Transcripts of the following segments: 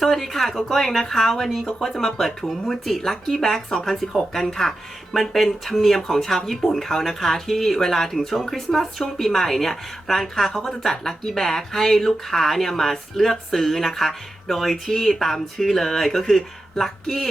สวัสดีค่ะโกโก้เองนะคะ วันนี้โกโก้จะมาเปิดถุงมูจิลั c กี้แบ็ก2016 กันค่ะ มันเป็นธรรมเนียมของชาวญี่ปุ่นเขานะคะ ที่เวลาถึงช่วงคริสต์มาสช่วงปีใหม่เนี่ย ร้านค้าเขาก็จะจัดลั c กี้แบ็กให้ลูกค้าเนี่ยมาเลือกซื้อนะคะ โดยที่ตามชื่อเลยก็คือลั c กี้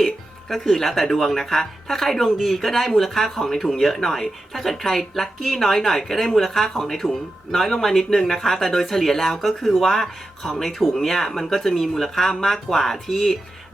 ก็คือแล้วแต่ดวงนะคะ ถ้าใครดวงดีก็ได้มูลค่าของในถุงเยอะหน่อย ถ้าเกิดใครลัคกี้น้อยหน่อยก็ได้มูลค่าของในถุงน้อยลงมานิดนึงนะคะ แต่โดยเฉลี่ยแล้วก็คือว่าของในถุงเนี่ยมันก็จะมีมูลค่ามากกว่าที่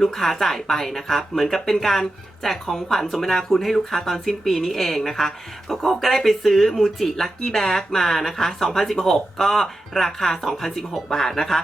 ลูกค้าจ่ายไปนะคะเหมือนกับเป็นการแจกของขวัญสมนาคุณให้ลูกค้าตอนสิ้นปีนี้เองนะคะก็ก็ได้ไปซื้อมูจิลัคกี้แบ็กมานะคะ 2016 ก็ราคา 2016 บาทนะคะ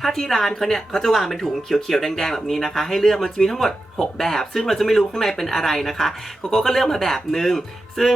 ถ้าที่ร้านเขาเนี่ยเขาจะวางเป็นถุงเขียวๆแดงๆแบบนี้นะคะ ให้เลือกมันจะมีทั้งหมด 6 แบบ ซึ่งเราจะไม่รู้ข้างในเป็นอะไรนะคะโกโก้ก็เลือกมาแบบหนึ่งซึ่ง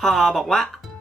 พอบอกว่า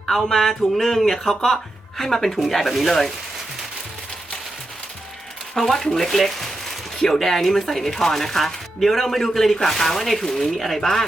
เอามาถุงหนึงเนี่ยเขาก็ให้มาเป็นถุงใหญ่แบบนี้เลย เพราะว่าถุงเล็กๆ เขียวแดงนี่มันใส่ในทอนะคะ เดี๋ยวเรามาดูกันเลยดีกว่าค่ะว่าในถุงนี้มีอะไรบ้าง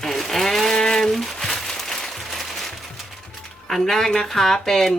แอนแอนอันแรกนะคะเป็น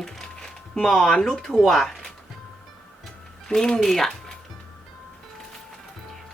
หมอนลูกถั่ว นิ่มดีอะ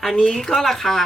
อันนี้ก็ราคา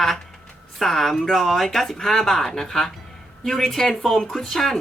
395 บาทนะคะยูริเทนโฟมคุชชั่น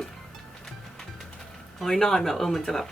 โอ้ยนอนแบบเออมันจะแบบ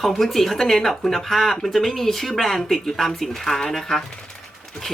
ของพุนจิเขาจะเน้นแบบคุณภาพ มันจะไม่มีชื่อแบรนด์ติดอยู่ตามสินค้านะคะ โอเค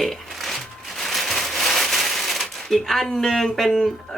อีกอันหนึ่งเป็น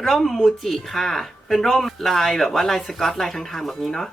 ร่มมูจิค่ะ เป็นร่มลายแบบว่าลายสกอตลายทางๆแบบนี้เนาะ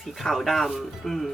สีขาวดำอืม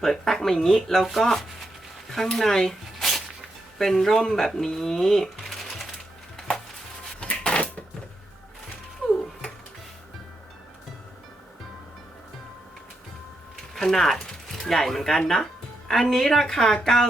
เปิดแป๊กมาอย่างนี้ แล้วก็ข้างในเป็นร่มแบบนี้ขนาดใหญ่เหมือนกันนะ อันนี้ราคา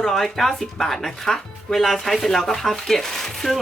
990 บาทนะคะ เวลาใช้เสร็จแล้วก็พับเก็บ ซึ่ง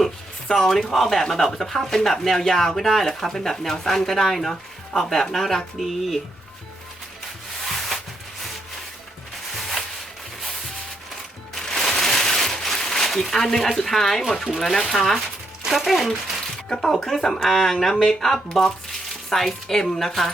ซองนี่เขาออกแบบมาแบบว่าจะพับเป็นแบบแนวยาวก็ได้หรือพับเป็นแบบแนวสั้นก็ได้เนาะ ออกแบบน่ารักดี อีกอันหนึ่งอันสุดท้ายหมดถุงแล้วนะคะ ก็เป็นกระเป๋าเครื่องสำอางนะ Makeup Box Size M นะคะ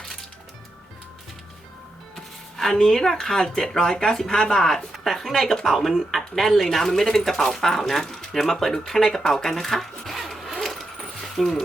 อันนี้ราคา 795 บาท แต่ข้างในกระเป๋ามันอัดแน่นเลยนะ มันไม่ได้เป็นกระเป๋าเปล่านะ เดี๋ยวมาเปิดดูข้างในกระเป๋ากันนะคะอืม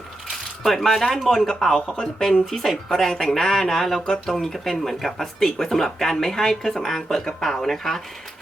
เปิดมาด้านบนกระเป๋าเขาก็จะเป็นที่ใส่แปรงแต่งหน้านะ แล้วก็ตรงนี้ก็เป็นเหมือนกับพลาสติกไว้สำหรับการไม่ให้เครื่องสำอางเปิดกระเป๋านะคะ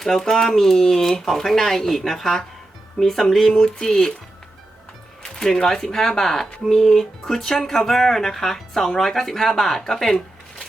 แล้วก็มีของข้างในอีกนะคะ มีสำลีมูจิ 115 บาท มีคุชชั่น cover นะคะ 295 บาท ก็เป็น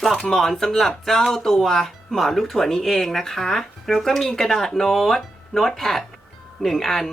ปลอกหมอนสำหรับเจ้าตัวหมอนลูกถั่วนี้เองนะคะ แล้วก็มีกระดาษโน้ต โน้ตแพด1 อัน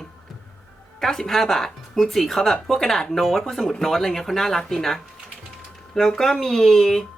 95 บาท มูจิเขาแบบพวกกระดาษโน้ต พวกสมุดโน้ตอะไรเงี้ยเขาน่ารักดีนะแล้วก็มี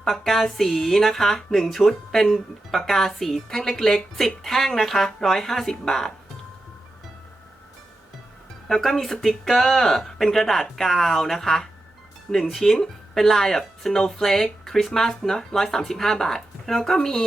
ปากกาสีนะคะ 1 ชุดเป็นปากกาสีแท่งเล็ก ๆ 10 แท่งนะคะ 150 บาท แล้วก็มีสติกเกอร์ เป็นกระดาษกาวนะคะ 1 ชิ้นเป็นลายแบบ snowflake Christmas เนอะ135 บาท แล้วก็มี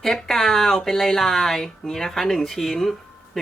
เทปกาวเป็นลายลายนี้นะคะ 1 ชิ้น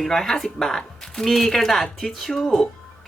150 บาท มีกระดาษทิชชู่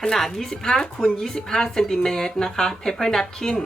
ขนาด 25คูณ25เซนติเมตรนะคะ paper napkin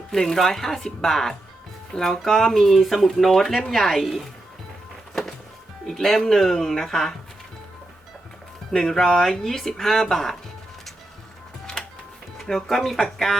150 บาท แล้วก็มีสมุดโน้ตเล่มใหญ่ อีกเล่มหนึ่งนะคะ 125 บาท แล้วก็มีปากกา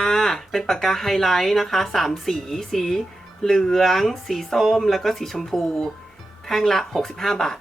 เป็นปากกาไฮไลท์นะคะ 3 สี สีเหลือง สีส้ม แล้วก็สีชมพู แท่งละ 65 บาท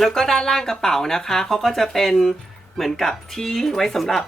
แล้วก็ด้านล่างกระเป๋านะคะ เขาก็จะเป็นเหมือนกับที่ไว้สำหรับ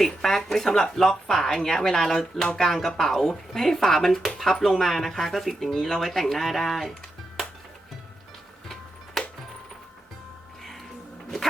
ติดแป๊กไว้สำหรับล็อกฝาอย่างเงี้ย เวลาเราเรากางกระเป๋า ไม่ให้ฝามันพับลงมานะคะ ก็ติดอย่างนี้เราไว้แต่งหน้าได้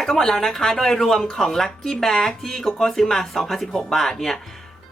ก็หมดแล้วนะคะ โดยรวมของ Lucky Bag ที่โกโก้ซื้อมา 2016 บาทเนี่ย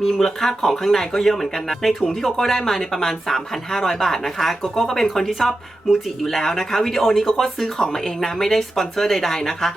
มีมูลค่าของข้างในก็เยอะเหมือนกันนะ ในถุงที่โกโก้ได้มาในประมาณ 3,500 บาทนะคะ โกโก้ก็เป็นคนที่ชอบมูจิอยู่แล้วนะคะ วิดีโอนี้โกโก้ซื้อของมาเองนะ ไม่ได้สปอนเซอร์ใดๆนะคะ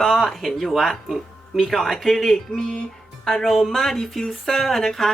ก็เห็นอยู่ว่ามีกล่องอะคริลิก มีอารมาดิฟฟิวเซอร์นะคะ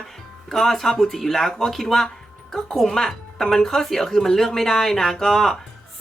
ก็ชอบมูจิอยู่แล้ว ก็คิดว่าก็คุ้มอะแต่มันข้อเสียคือมันเลือกไม่ได้นะ ก็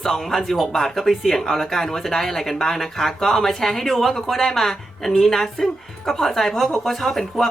2,016 บาทก็ไปเสี่ยงเอาละกันว่าจะได้อะไรกันบ้างนะคะ ก็เอามาแชร์ให้ดูว่าโกโก้ได้มาอันนี้นะ ซึ่งก็พอใจเพราะว่าโกโก้ชอบเป็นพวก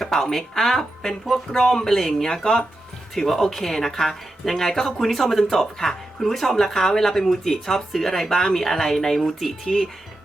กระเป๋าเมคอัพเป็นพวกร่มเป็นอะไรอย่างเงี้ยก็ถือว่าโอเคนะคะ ยังไงก็ขอบคุณที่ชมมาจนจบค่ะ คุณผู้ชมล่ะคะ เวลาไปมูจิชอบซื้ออะไรบ้างมีอะไรในมูจิที่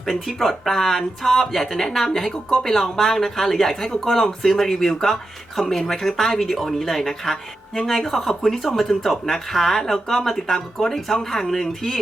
เป็นที่โปรดปรานชอบ อยากจะแนะนำอยากให้โกโก้ไปลองบ้างนะคะ หรืออยากจะให้โกโก้ลองซื้อมารีวิวก็คอมเมนต์ไว้ข้างใต้วิดีโอนี้เลยนะคะ ยังไงก็ขอขอบคุณที่ชมมาจนจบนะคะ แล้วก็มาติดตามโกโก้ได้อีกช่องทางหนึ่งที่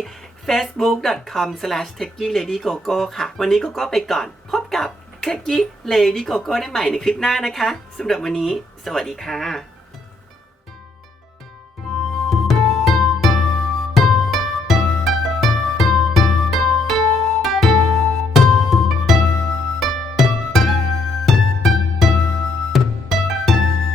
facebook.com/techieLadyGogo ค่ะ วันนี้โกโก้ไปก่อน พบกับ Techie Lady Gogo ได้ใหม่ในคลิปหน้านะคะสำหรับวันนี้ สวัสดีค่ะ